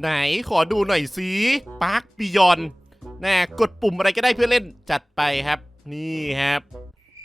ไหนขอดูหน่อยสิปาร์คบิยอนนะกดปุ่มอะไรก็ได้เพื่อเล่นจัดไปครับ นี่ครับ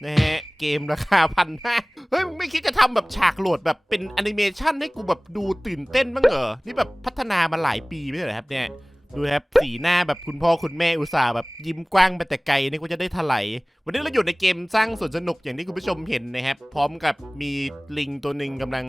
นะฮะเกมราคาพันห้าเฮ้ยมึงไม่คิดจะทำแบบฉากโหลดแบบเป็นแอนิเมชันให้กูแบบดูตื่นเต้นบ้างเหรอ นี่แบบพัฒนามาหลายปีไม่ใช่เหรอครับเนี่ย ดูครับสีหน้าแบบคุณพ่อคุณแม่อุตส่าห์แบบยิ้มกว้างไปแต่ไกลนี่ก็จะได้ถลายวันนี้เราอยู่ในเกมสร้างสวนสนุกอย่างที่คุณผู้ชมเห็นนะครับ พร้อมกับมีลิงตัวหนึ่งกำลัง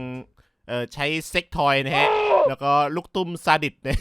เออใช้เซ็กทอยนะฮะ แล้วก็ลูกตุ้มซาดิสนะ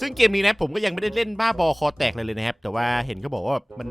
ซึ่งเกมนี้นะผมก็ยังไม่ได้เล่นบ้าบอคอแตกเลยเลยนะครับ แต่ว่าเห็นเขาบอกว่ามัน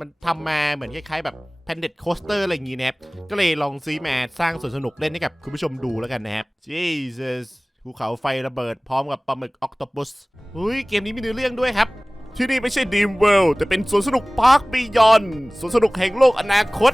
มันทำมาเหมือนคล้ายๆ แบบแพนเด็ดโคสเตอร์อะไรอย่างงี้นะครับ ก็เลยลองซื้อมาสร้างสวนสนุกเล่นให้กับคุณผู้ชมดูแล้วกันนะครับ Jesus ภูเขาไฟระเบิดพร้อมกับปลาหมึกออกโตปัสอุ้ยเกมนี้มีเนื้อเรื่องด้วยครับ ที่นี่ไม่ใช่ดีมเวลแต่เป็นสวนสนุกพาร์คบียอนสวนสนุกแห่งโลกอนาคต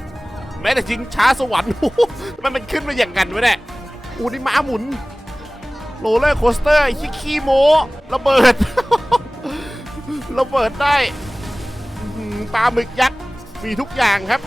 แม้แต่จริงช้าสวรรค์มันมันขึ้นมาอย่างกันวะเนี่ย อูนี่ม้าหมุนโรลเลอร์โคสเตอร์ขี้ขี้โมระเบิด ระเบิดได้ปลาหมึกยักษ์มีทุกอย่างครับ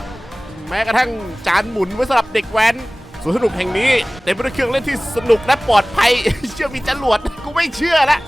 แม้กระทั่งจานหมุนไว้สำหรับเด็กแว้นสวนสนุกแห่งนี้เต็มไปด้วยเครื่องเล่นที่สนุกและปลอดภัย เชื่อมีจรวดกูไม่เชื่อละ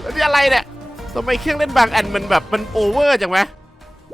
แล้วนี่อะไรเนี่ยทำไมเครื่องเล่นบางอันมันแบบมันโอเวอร์จังวะ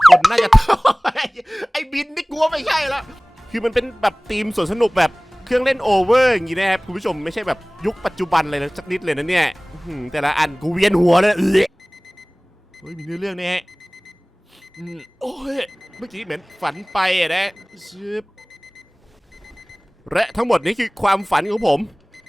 คนน่าจะไอ้บินนี่กลัวไม่ใช่ล้วคือมันเป็นแบบธีมสวนสนุกแบบ เครื่องเล่นโอเวอร์อย่างงี้นะครับคุณผู้ชมไม่ใช่แบบยุคปัจจุบันเลยนะสักนิดเลยนะเนี่ยอื้อหือแต่ละอันกูเวียนหัวเลยเอ้ยเฮ้ยมีเนื้อเรื่องนี่ฮะอืมโอ้ยเมื่อกี้เหมือนฝันไปอะนะชึบและทั้งหมดนี้คือความฝันของผม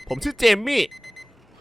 ผมชื่อเจมมี่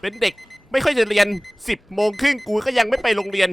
เป็นเด็กไม่ค่อยจะเรียน 10โมงครึ่งกูก็ยังไม่ไปโรงเรียน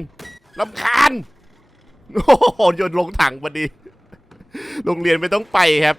ลำคาญ โอ้โหโยนลงถังพอดี โรงเรียนไม่ต้องไปครับ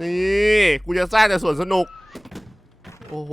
นี่กูจะสร้างแต่สวนสนุก โอ้โห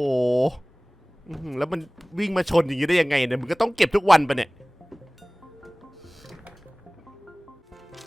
แล้วมันวิ่งมาชนอย่างนี้ได้ยังไงเนี่ยมึงก็ต้องเก็บทุกวันปะเนี่ย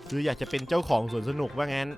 คืออยากจะเป็นเจ้าของสวนสนุกว่างั้น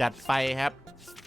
จัดไปครับ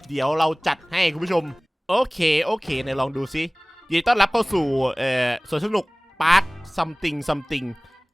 เดี๋ยวเราจัดให้คุณผู้ชม โอเคโอเคไหนลองดูซิยินดีต้อนรับเข้าสู่เอ่อสวนสนุกพาร์คซัมติงซัมติง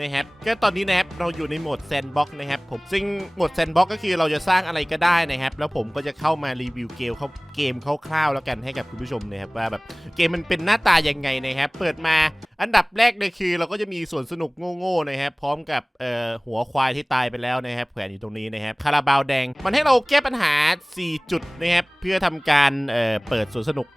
นะครับก็ตอนนี้นะครับเราอยู่ในโหมดแซนบ็อกนะครับผมซึ่งโหมดแซนบ็อกก็คือเราจะสร้างอะไรก็ได้นะครับแล้วผมก็จะเข้ามารีวิวเกมเขาเกมคร่าวๆแล้วกันให้กับคุณผู้ชมนะครับว่าแบบเกมมันเป็นหน้าตายังไงนะครับเปิดมาอันดับแรกเลยคือ เราก็จะมีสวนสนุกโง่ๆนะครับพร้อมกับเอ่อหัวควายที่ตายไปแล้วนะครับแขวนอยู่ตรงนี้นะครับคาราบาวแดง มันให้เราแก้ปัญหา 4 จุดนะครับเพื่อทำการเอ่อเปิดสวนสนุก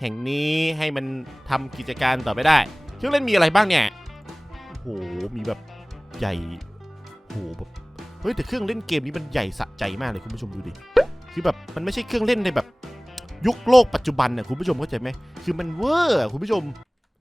แห่งนี้ให้มันทำกิจการต่อไปได้เครื่องเล่นมีอะไรบ้างเนี่ยโอ้โหมีแบบ ใหญ่โหแบบเฮ้ยแต่เครื่องเล่นเกมนี้มันใหญ่สะใจมากเลยคุณผู้ชมดูดิคือแบบมันไม่ใช่เครื่องเล่นในแบบยุคโลกปัจจุบันน่ะคุณผู้ชมเข้าใจไหมคือมันเวอร์คุณผู้ชม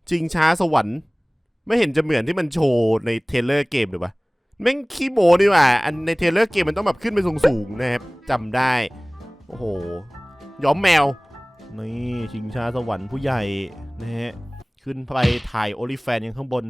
จริงช้าสวรรค์ไม่เห็นจะเหมือนที่มันโชว์ในเทเลอร์เกมหรือปะแม่งขี้โมนี่ว่าอันในเทเลอร์เกมมันต้องแบบขึ้นไปสูงๆนะครับจำได้โอ้โหย้อมแมวนี่ชิงช้าสวรรค์ผู้ใหญ่นะฮะขึ้นไปถ่ายโอลิแฟนยังข้างบน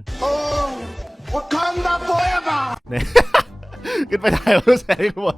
Wakanda forever! ขึ้นไปถ่ายโอลิแฟนยังข้างบน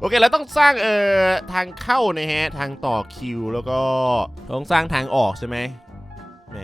โอเคแล้วต้องสร้างเอ่อทางเข้านะฮะทางต่อคิวแล้วก็ต้องสร้างทางออกใช่ไหมแหม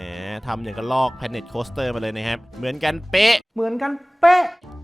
ทำอย่างกับลอกแพนเน็ตโคสเตอร์มาเลยนะครับ เหมือนกันเป๊ะ เหมือนกันเป๊ะ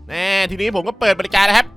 แน่ทีนี้ผมก็เปิดบริการแล้วครับ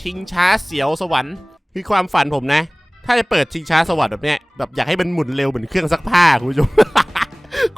ชิงช้าเสียวสวรรค์คือความฝันผมนะ ถ้าจะเปิดชิงช้าสวรรค์แบบเนี้ยแบบอยากให้มันหมุนเร็วเหมือนเครื่องซักผ้าคุณผู้ชม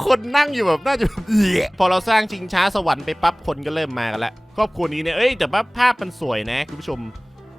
คนนั่งอยู่แบบน่าจะแบบเหี้ยพอเราสร้างชิงช้าสวรรค์ไปปั๊บคนก็เริ่มมากันแล้วครอบครัวนี้เนี่ยเอ้ยแต่ว่าภาพมันสวยนะคุณผู้ชม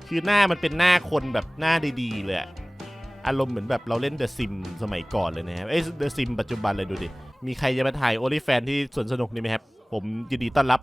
คือหน้ามันเป็นหน้าคนแบบหน้าดีๆเลยอะอารมณ์เหมือนแบบเราเล่นเดอะซิมสมัยก่อนเลยนะครับเอ้ยเดอะซิมปัจจุบันเลยดูดิ มีใครจะมาถ่ายโอลิแฟนที่สวนสนุกนี่ไหมครับ ผมยินดีต้อนรับ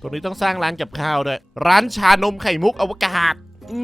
ตรงนี้ต้องสร้างร้านกับข้าวด้วย ร้านชานมไข่มุกอวกาศ อื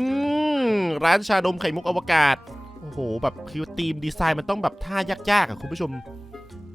มร้านชานมไข่มุกอวกาศ โอ้โห แบบคือธีมดีไซน์มันต้องแบบท่ายากๆอะคุณผู้ชม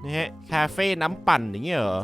นะฮะคาเฟ่น้ำปั่นอย่างเงี้ยเหรอ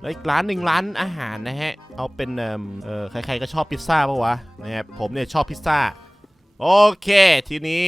แล้วอีกร้านหนึ่งร้านอาหารนะฮะ เอาเป็นเอ่อใครๆก็ชอบพิซซ่าปะวะนะครับผมเนี่ยชอบพิซซ่า โอเค ทีนี้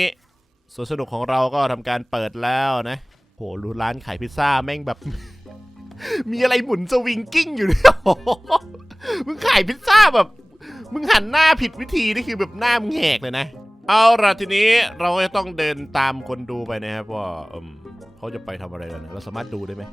สวนสนุกของเราก็ทำการเปิดแล้วนะโหรู้ร้านขายพิซซ่าแม่งแบบ มีอะไรหมุนสวิงกิ้งอยู่เนี่ยมึงขายพิซซ่าแบบ มึงหันหน้าผิดวิธีนี่คือแบบหน้ามึงแหกเลยนะ เอาละทีนี้เราก็จะต้องเดินตามคนดูไปนะครับว่าเอมเขาจะไปทำอะไรกันนะเราสามารถดูได้ไหม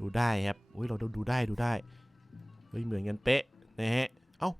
ดูได้ครับอุ้ยเราดูดูได้ดูได้เฮ้ยเหมือนกันเป๊ะนะฮะเอ้า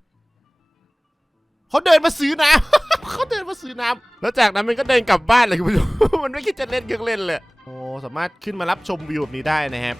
เขาเดินมาซื้อน้ำ เขาเดินมาซื้อน้ำแล้วจากนั้นมันก็เดินกลับบ้านเลยคุณผู้ชมมันไม่คิดจะเล่นเครื่องเล่นเลยโอ้สามารถขึ้นมารับชมวิวแบบนี้ได้นะครับ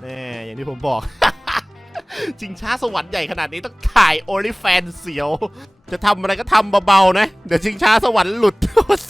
แน่อย่างที่ผมบอก จริงช้าสวรรค์ใหญ่ขนาดนี้ต้องถ่ายโอลิแฟนเสียว จะทำอะไรก็ทำเบาๆนะ เดี๋ยวชิงช้าสวรรค์หลุด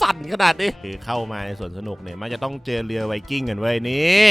สั่นขนาดนี้คือเข้ามาในสวนสนุกเนี่ยมันจะต้องเจอเรือไวกิ้งกันเว้ยนี่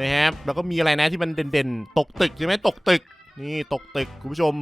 นะครับแล้วก็มีอะไรนะที่มันเด่นๆ ตกตึกใช่ไหมตกตึก นี่ตกตึกคุณผู้ชม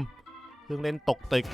เครื่องเล่นตกตึก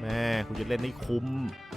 แม่คุณจะเล่นให้คุ้ม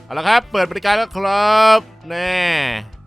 เอาละครับ เปิดบริการแล้วครับแน่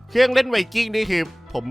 เครื่องเล่นไวกิ้งนี่คือผม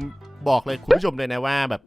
บอกเลยคุณผู้ชมเลยนะว่าแบบ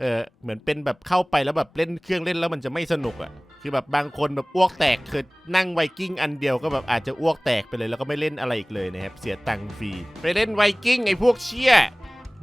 เออเหมือนเป็นแบบเข้าไปแล้วแบบเล่นเครื่องเล่นแล้วมันจะไม่สนุกอะ่ะ คือแบบบางคนแบบอ้วกแตกคือนั่งไวกิ้งอันเดียวก็แบบอาจจะอ้วกแตกไปเลยแล้วก็ไม่เล่นอะไรอีกเลยนะครับเสียตังค์ฟรีไปเล่นไวกิ้งไอ้พวกเชี่ย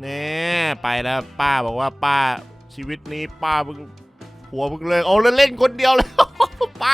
แน่ไปแล้วป้าบอกว่าป้าชีวิตนี้ป้ามึงหัวมึงเลยเอาแล้วเล่นคนเดียวเลยป้า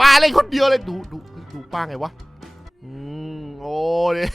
ป้าเล่นคนเดียวเลยดูดูดูป้าไงวะอืมโอ้เนี่ย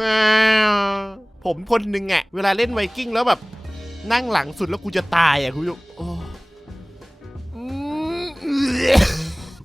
ง่าผมคนหนึ่งอะเวลาเล่นไวกิ้งแล้วแบบนั่งหลังสุดแล้วกูจะตายอะคุณผู้ชมโอ้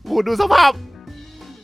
โอ้โหดูสภาพ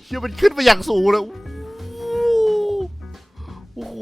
เชี่ยมันขึ้นไปอย่างสูงเลยโอ้โห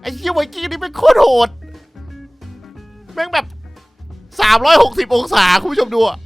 ไอ้เชี่ยไวกิ้นี่เป็นโคตรโหดแม่งแบบ360องศาคุณผู้ชมดูอะ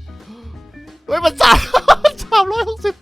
เฮ้ยมันสามสามร้อยหกสิบ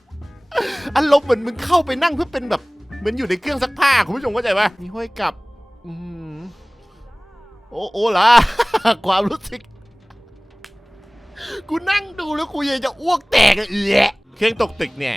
อารมณ์เหมือนมึงเข้าไปนั่งเพื่อเป็นแบบเหมือนอยู่ในเครื่องซักผ้าคุณผู้ชมเข้าใจปะมีห้อยกลับ อืมโอ้โอ้ล่ะความรู้สึก กูนั่งดูแล้วกูยังจะอ้วกแตกอะเอะเครื่องตกตึกเนี่ย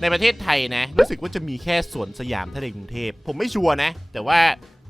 ในประเทศไทยนะ รู้สึกว่าจะมีแค่สวนสยามถ้าในกรุงเทพผมไม่ชัวร์นะ แต่ว่า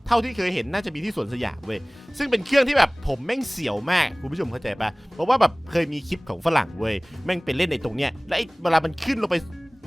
เท่าที่เคยเห็นน่าจะมีที่สวนสยามเว้ยซึ่งเป็นเครื่องที่แบบผมแม่งเสียวมากคุณผู้ชมเข้าใจปะเพราะว่าแบบเคยมีคลิปของฝรั่งเว้ยแม่งไปเล่นในตรงเนี้ยแล้วไอ้เวลามันขึ้นลงไป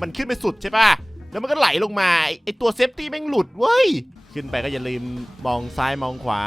มันขึ้นไปสุดใช่ปะแล้วมันก็ไหลลงมาไอ้ไอตัวเซฟตี้แม่งหลุดเว้ยขึ้นไปก็อย่าลืมมองซ้ายมองขวา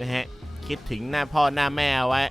นะฮะคิดถึงหน้าพ่อหน้าแม่ไว้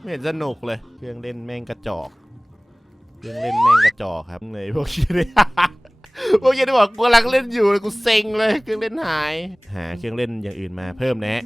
ไม่เห็นสนุกเลย เครื่องเล่นแม่งกระจอก เครื่องเล่นแม่งกระจอกครับเลยพวกเชี่ยเนี่ยพวกเชี่ยที่บอกกูกำลังเล่นอยู่เลยกูเซ็งเลย เครื่องเล่นหาย หาเครื่องเล่นอย่างอื่นมาเพิ่มนะ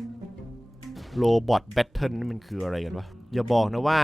โรบอทแบทเทิลนี่มันคืออะไรกันวะ อย่าบอกนะว่า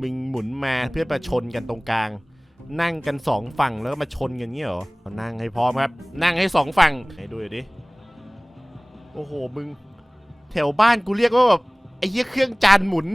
มึงหมุนมาเพื่อมาชนกันตรงกลาง นั่งกันสองฝั่งแล้วก็มาชนกันเงี้ยเหรอนั่งให้พร้อมครับ นั่งให้สองฝั่งให้ดูหน่อยดิ โอ้โหมึง แถวบ้านกูเรียกว่าแบบไอ้เหี้ยเครื่องจานหมุน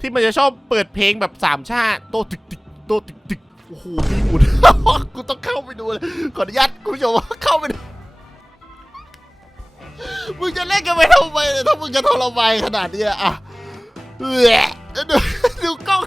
ที่มันจะชอบเปิดเพลงแบบสามชาติโตตึกตึกโตตึกตึกโอ้โหมีหมุน กูต้องเข้าไปดูเลยขออนุญาตคุณผู้ชมว่าเข้าไปดูมึงจะเล่นกันไปทำไมถ้ามึงจะทรมานขนาดนี้ยอะเอะดูดูกล้อง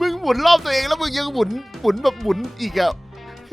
มึงหมุนรอบตัวเองแล้วมึงยังหมุนหมุนแบบหมุนอีกอะ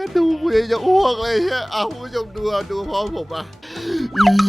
ค่ดูกูยังจะอ้วกเลยใช่อะคุณผู้ชมดูอะดูพร้อมผมอะ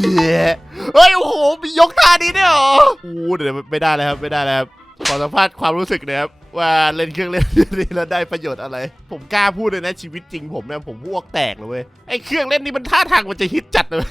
เอะเฮ้ยโอ้โหมียกท่านี้ด้วยเหรอโอ้โหเดี๋ยวไม่ได้แล้วครับไม่ได้แล้วครับขอสัมภาษณ์ความรู้สึกนะครับว่าเล่นเครื่องเล่นนี้แล้วได้ประโยชน์อะไร ผมกล้าพูดเลยนะชีวิตจริงผมเนี่ยผมอ้วกแตกเลยเว้ยไอ้เครื่องเล่นนี้มันท่าทางมันจะฮิตจัดเลย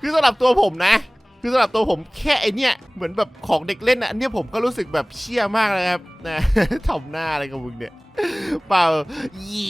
คือสำหรับตัวผมนะคือสำหรับตัวผมแค่ไอเนี้ยเหมือนแบบของเด็กเล่นอะอันเนี้ยผมก็รู้สึกแบบเชี่ยมากเลยครับนะทำหน้าอะไรกับมึงเนี่ย เปล่ายี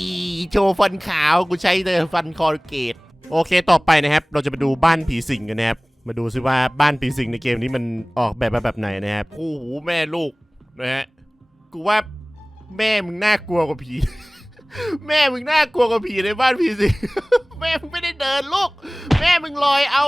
โชว์ฟันขาว กูใช้แต่ฟันคอร์เกต โอเคต่อไปนะครับ เราจะไปดูบ้านผีสิงกันนะครับ มาดูซิว่าบ้านผีสิงในเกมนี้มันออกแบบมาแบบไหนนะครับคู่หูแม่ลูกนะฮะ กูว่าแม่มึงน่ากลัวกว่าผี แม่มึงน่ากลัวกว่าผีในบ้านผีสิงแม่มึงไม่ได้เดินลูก แม่มึงลอยเอา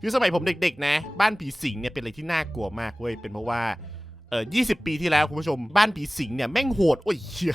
คือสมัยผมเด็กๆ นะ บ้านผีสิงเนี่ยเป็นอะไรที่น่ากลัวมากเว้ย เป็นเพราะว่า เออ20ปีที่แล้วคุณผู้ชมบ้านผีสิงเนี่ยแม่งโหดโอ้ยเหี้ย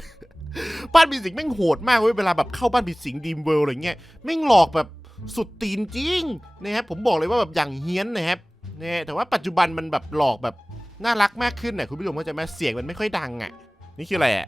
บ้านผีสิงแม่งโหดมากเว้ยเวลาแบบเข้าบ้านผีสิงดีมเวลอะไรเงี้ยแม่งหลอกแบบสุดตีนจริงนะครับผมบอกเลยว่าแบบอย่างเฮี้ยนนะครับนะแต่ว่าปัจจุบันมันแบบหลอกแบบน่ารักมากขึ้นน่ะคุณผู้ชมเข้าใจไหมเสียงมันไม่ค่อยดังอะ นี่คืออะไรอะ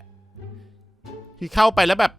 ที่เข้าไปแล้วแบบ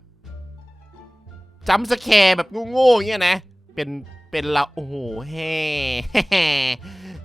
จัมสแคร์แบบโง่ๆอย่างเงี้ยนะ เป็น เป็นเราโอ้โหแฮ่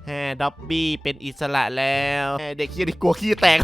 แฮ่ด็อบบี้เป็นอิสระแล้วแฮ่เด็กเฮียนี่กลัวขี้แตก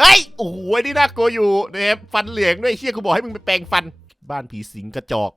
เฮ้ยโอ้โหนี่น่ากลัวอยู่นะครับฟันเหลืองด้วยเฮียกูบอกให้มึงไปแปรงฟันบ้านผีสิงกระจอก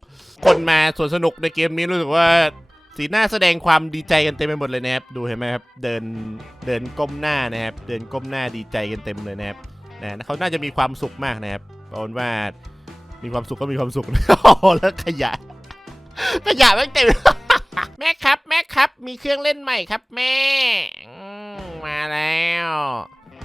คนมาสวนสนุกในเกมนี้รู้สึกว่าสีหน้าแสดงความดีใจกันเต็มไปหมดเลยนะครับ ดูเห็นไหมครับ เดินเดินก้มหน้านะครับ เดินก้มหน้าดีใจกันเต็มเลยนะครับนะเขาน่าจะมีความสุขมากนะครับเอาเป็นว่ามีความสุขก็มีความสุขอ๋อแล้วขยะ ขยะแม่เต็ม แม่ครับ แม่ครับ มีเครื่องเล่นใหม่ครับแม่อืว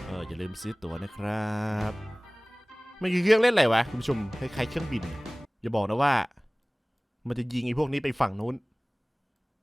เอออย่าลืมซื้อตั๋วนะครับมันคือเครื่องเล่นอะไรวะคุณผู้ชมคล้ายๆเครื่องบิน อย่าบอกนะว่า มันจะยิงไอ้พวกนี้ไปฝั่งนู้น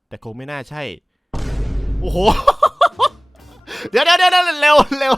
แต่คงไม่น่าใช่ โอ้โห เดี๋ยวเดี๋ยวเดี๋ยวเร็วเร็วเร็ว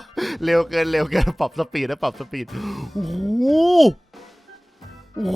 เร็วเกินเร็วเกินปรับสปีดนะปรับสปีดโอ้โห โอ้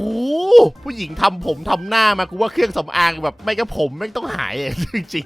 ผู้หญิงทำผมทำหน้ามากูว่าเครื่องสำอางแบบไม่ก็ผมไม่ต้องหายจริง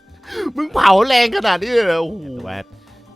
ๆมึงเผาแรงขนาดนี้เลยหรอโอ้โหแต่ว่า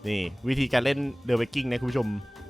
นี่ วิธีการเล่นเดอะไวกิ้งนะคุณผู้ชม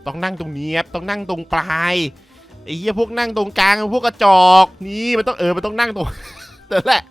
ต้องนั่งตรงนี้ครับต้องนั่งตรงปลายไอ้เหี้ยพวกนั่งตรงกลางพวกกระจอกนี่มันต้องเออมันต้องนั่งตรงแต่แหละ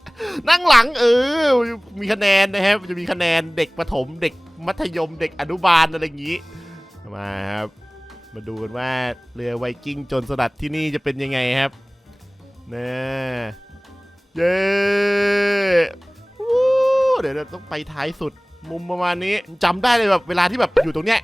นั่งหลังเออ มีคะแนนนะครับจะมีคะแนนเด็กประถมเด็กมัธยมเด็กอนุบาลอะไรอย่างนี้มาครับ มาดูกันว่าเรือไวกิ้งจนสลัดที่นี่จะเป็นยังไงครับนะเย้วู้เดี๋ยวเราต้องไปท้ายสุดมุมประมาณนี้จำได้เลยแบบเวลาที่แบบอยู่ตรงเนี้ย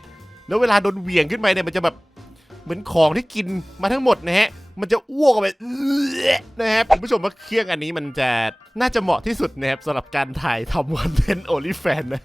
แล้วเวลาโดนเหวี่ยงขึ้นไปเนี่ยมันจะแบบเหมือนของที่กินมาทั้งหมดนะฮะ มันจะอ้วกไปนะครับคุณผู้ชมว่าเครื่องอันนี้มันจะน่าจะเหมาะที่สุดนะครับสำหรับการถ่ายทำคอนเทนต์โอลิแฟนนะ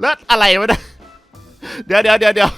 แล้วอะไรวะเนี่ยเดี๋ยวเดี๋ยวเดี๋ยวเดี๋ยว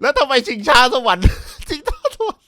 แล้วทำไมชิงช้าสวรรค์ชิงช้าสวรรค์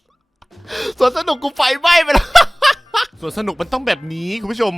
สวนสนุกกูไฟไหม้ไปแล้วสวนสนุกมันต้องแบบนี้คุณผู้ชม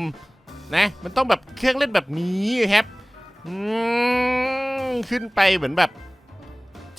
นะ มันต้องแบบเครื่องเล่นแบบนี้ครับอืมขึ้นไปเหมือนแบบ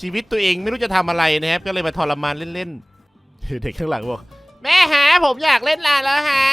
ชีวิตตัวเองไม่รู้จะทำอะไรนะครับ ก็เลยมาทรมานเล่นๆเด็กข้างหลังบอกแม่ฮะผมอยากเล่นลานแล้วฮะ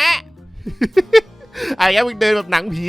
ไอ้ยังมึงเดินแบบหนังผี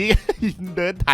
เดินไถ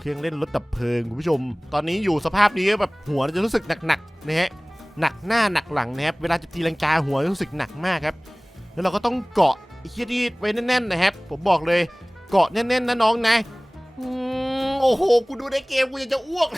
เครื่องเล่นรถดับเพลิงคุณผู้ชม ตอนนี้อยู่สภาพนี้แบบหัวจะรู้สึกหนักๆนะฮะหนักหน้าหนักหลังนะครับ เวลาจะตีลังกาหัวรู้สึกหนักมากครับ แล้วเราก็ต้องเกาะไอ้เคียที่ไว้แน่นๆนะครับ ผมบอกเลยเกาะแน่นๆนะน้องนะโอ้โห กูดูในเกมกูยังจะอ้วก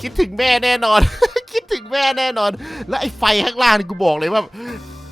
คิดถึงแม่แน่นอน คิดถึงแม่แน่นอน แล้วไอ้ไฟข้างล่างนี่กูบอกเลยว่า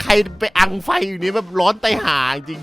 ใครไปอังไฟอยู่นี้แบบร้อนไตหาจริง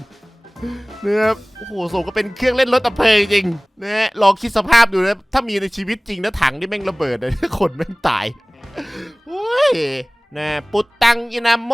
นะครับโอ้โหโซก็เป็นเครื่องเล่นรถดับเพลิงจริงนะฮะลองคิดสภาพดูนะ ถ้ามีในชีวิตจริงนะถังนี่แม่งระเบิดเลยคนแม่งตายโอ้ยนะปุตตังอินามโม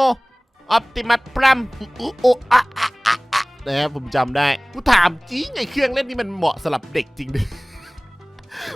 ออปติมัสพรัมอุโอะอะอะอะอะนะครับผมจำได้กูถามจริงไอเครื่องเล่นนี่มันเหมาะสำหรับเด็กจริงดิ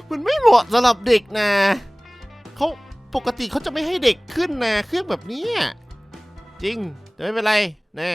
มันไม่เหมาะสำหรับเด็กนะเขาปกติเขาจะไม่ให้เด็กขึ้นนะเครื่องแบบนี้ จริง แต่ไม่เป็นไร แน่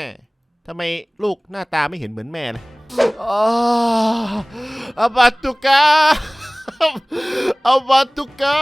ทำไมลูกหน้าตาไม่เห็นเหมือนแม่เลยอาอาบาตุกาอาบาตุกา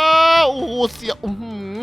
โอ้โห เสียอื้อหือ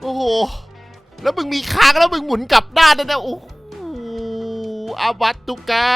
โอ้โห แล้วมึงมีค้างแล้วมึงหมุนกลับด้านด้วยนะโอ้โหอาบาตุกา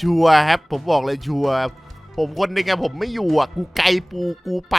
ชัวร์ครับ ผมบอกเลยชัวร์ ผมคนหนึงอะผมไม่อยู่อะกูไกลปูกูไป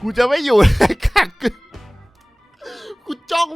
กูจะไม่อยู่เลยค่ะกู กูจ้อง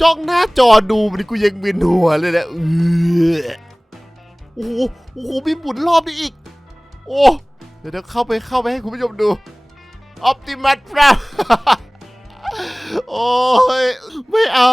จ้องหน้าจอดูมันกูยังเวียนหัวเลยนะเออโอ้โหโอ้โหมีหมุนรอบนี้อีก โอ้เดี๋ยวเดี๋ยวเข้าไปเข้าไปให้คุณผู้ชมดูออปติมัสครับโอ้ยไม่เอา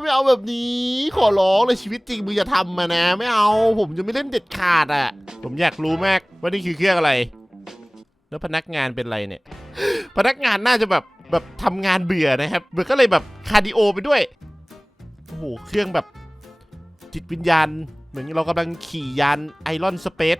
ไม่เอาแบบนี้ ขอร้องเลยชีวิตจริงมึงอย่าทำมานะ ไม่เอาผมจะไม่เล่นเด็ดขาดอะ ผมอยากรู้มากว่านี่คือเครื่องอะไร แล้วพนักงานเป็นไรเนี่ย พนักงานน่าจะแบบแบบทำงานเบื่อนะครับเบื่อก็เลยแบบคาร์ดิโอไปด้วยโอ้โหเครื่องแบบจิตวิญญาณ เหมือนเรากำลังขี่ยานไอรอนสเปซ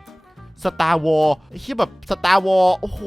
สตาร์วอลไอ้ที่แบบสตาร์วอลโอ้โห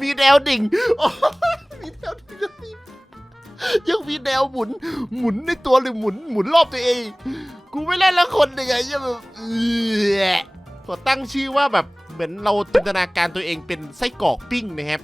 มีแนวดิ่งมีแนวดิ่งยังมียังมีแนวหมุน หมุนในตัวหรือหมุนหมุนรอบตัวเอง กูไม่เล่นล้วคนยังไงยังแบบขอตั้งชื่อว่าแบบ เหมือนเราจินตนาการตัวเองเป็นไส้กรอกปิ้งนะครับ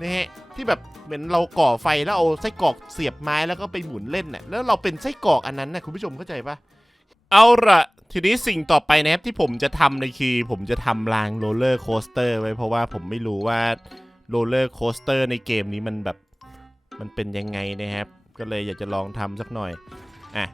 นะฮะที่แบบเหมือนเราก่อไฟแล้วเอาไส้กรอกเสียบไม้แล้วก็ไปหมุนเล่นน่ะแล้วเราเป็นไส้กรอกอันนั้นนะคุณผู้ชมเข้าใจปะเอาละทีนี้สิ่งต่อไปนะครับที่ผมจะทำเลยคือผมจะทำรางโรลเลอร์โคสเตอร์ไว้เพราะว่าผมไม่รู้ว่าโรลเลอร์โคสเตอร์ในเกมนี้มันแบบมันเป็นยังไงนะครับ ก็เลยอยากจะลองทำสักหน่อยอะ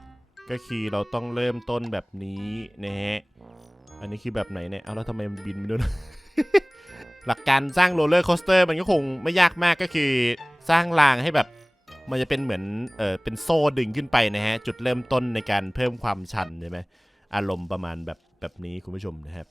ก็คือเราต้องเริ่มต้นแบบนี้นะฮะ อันนี้คือแบบไหนเนี่ย เอาแล้วทำไมมันบินไม่รู้นะหลักการสร้างโรลเลอร์โคสเตอร์มันก็คงไม่ยากมากก็คือสร้างรางให้แบบ มันจะเป็นเหมือนเออเป็นโซ่ดึงขึ้นไปนะฮะ จุดเริ่มต้นในการเพิ่มความชันใช่ไหมอารมณ์ประมาณแบบแบบนี้คุณผู้ชมนะครับ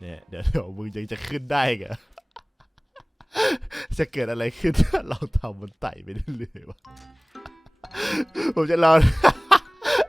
เนี่ยเดี๋ยวเดี๋ยวมึงยังจะขึ้นได้เหรอจะเกิดอะไรขึ้นเราทำมันไต่ไปเรื่อยๆวะผมจะลอ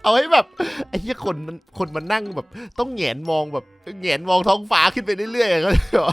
เอาให้แบบไอ้เหี้ยคนมันคนมันนั่งแบบ ต้องแหงนมองแบบแหงนมองท้องฟ้าขึ้นไปเรื่อยๆอย่างเงี้ยเหรอ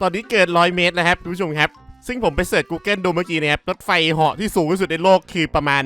ตอนนี้เกิดร้อยเมตรแล้วครับคุณผู้ชมครับ ซึ่งผมไปเสิร์ช Google ดูเมื่อกี้นะครับรถไฟเหาะที่สูงที่สุดในโลกคือประมาณ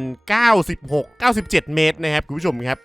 96 97 เมตรนะครับคุณผู้ชมครับ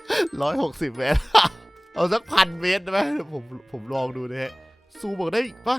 160 เมตร เอาสักพันเมตรได้ไหมผมผมลองดูนะฮะซูมบอกได้อีกปะ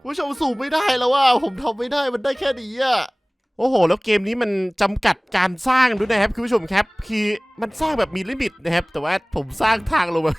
คุณผู้ชมซูมไม่ได้แล้วว่าผมทำไม่ได้มันได้แค่นี้อะโอ้โห แล้วเกมนี้มันจำกัดการสร้างด้วยนะครับคุณผู้ชมครับ คือมันสร้างแบบมีลิมิตนะครับ แต่ว่าผมสร้างทางลงมา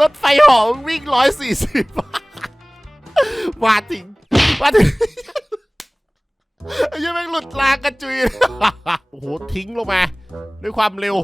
รถไฟหาะวิ่ง140ว่าถึงว่าถึงไอ้ยังแม่หลุดลางกระจุยโอ้โห ทิ้งลงมา ด้วยความเร็ว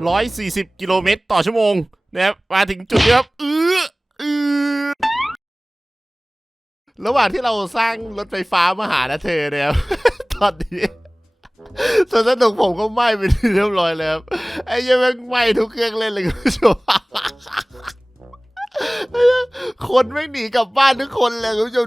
140 กิโลเมตรต่อชั่วโมงนะครับมาถึงจุดนี้ครับอืออ ระหว่างที่เราสร้างรถไฟฟ้ามาหานะเธอเนี่ยตอนนี้ส่วนสนุกผมก็ไหม้ไปเรียบร้อยแล้วไอ้ยังแม่งไหม้ทุกเครื่องเล่นเลยคุณผู้ชมคนไม่งหนีกลับบ้านทุกคนเลยคุณผู้ชม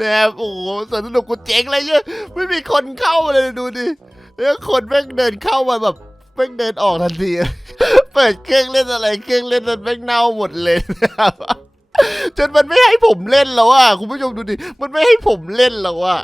นะครับโอ้โหสวนสนุกกูเจ๊งเลยเนี่ยไม่มีคนเข้ามาเลยดูดิแล้วคนแม่งเดินเข้ามาแบบแม่งเดินออกทันที เปิดเครื่องเล่นอะไร เครื่องเล่นนั้นแม่งเน่าหมดเลยนะครับ จนมันไม่ให้ผมเล่นแล้วอะคุณผู้ชมดูดิมันไม่ให้ผมเล่นแล้วอะ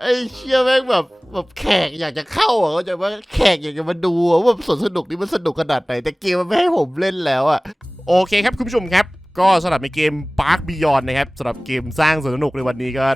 ไอ้เชี่ยแม่งแบบแบบแขกอยากจะเข้าอะเขาใจว่าแขกอยากจะมาดูอะว่าสนสนุกนี่มันสนุกขนาดไหนแต่เกมมันไม่ให้ผมเล่นแล้วอะโอเคครับคุณผู้ชมครับ ก็สำหรับในเกม Park Beyond นะครับสำหรับเกมสร้างสวนสนุกในวันนี้ก็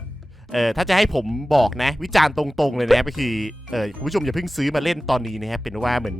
เออถ้าจะให้ผมบอกนะ วิจารณ์ตรงๆเลยนะก็คือเออคุณผู้ชมอย่าเพิ่งซื้อมาเล่นตอนนี้นะครับเป็นว่าเหมือน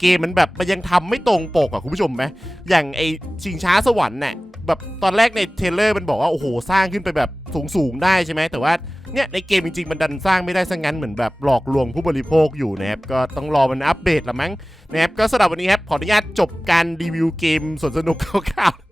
เกมมันแบบมันยังทำไม่ตรงปกอะคุณผู้ชมไหมอย่างไอชิงช้าสวรรค์เนี่ยแบบตอนแรกในเทรเลอร์มันบอกว่าโอ้โหสร้างขึ้นไปแบบสูงๆได้ใช่ไหมแต่ว่าเนี่ยในเกมจริงๆมันดันสร้างไม่ได้ซะงั้นเหมือนแบบหลอกลวงผู้บริโภคอยู่นะครับก็ต้องรอมันอัปเดตละมั้งนะครับก็สำหรับวันนี้ครับขออนุญาตจบการรีวิวเกมสนสนุกคร่าวๆ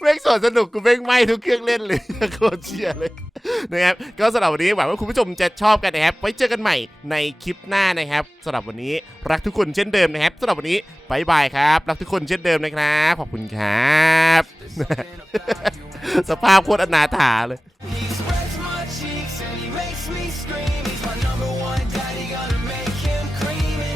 แม่งสวนสนุกกูแม่งไหม้ทุกเครื่องเล่นเลยโคตรเชียเลยนะครับก็สำหรับวันนี้หวังว่าคุณผู้ชมจะชอบกันนะครับไว้เจอกันใหม่ในคลิปหน้านะครับสำหรับวันนี้รักทุกคนเช่นเดิมนะครับสำหรับวันนี้บายบายครับ รักทุกคนเช่นเดิมนะครับขอบคุณครับ สภาพโคตรอนาถาเลย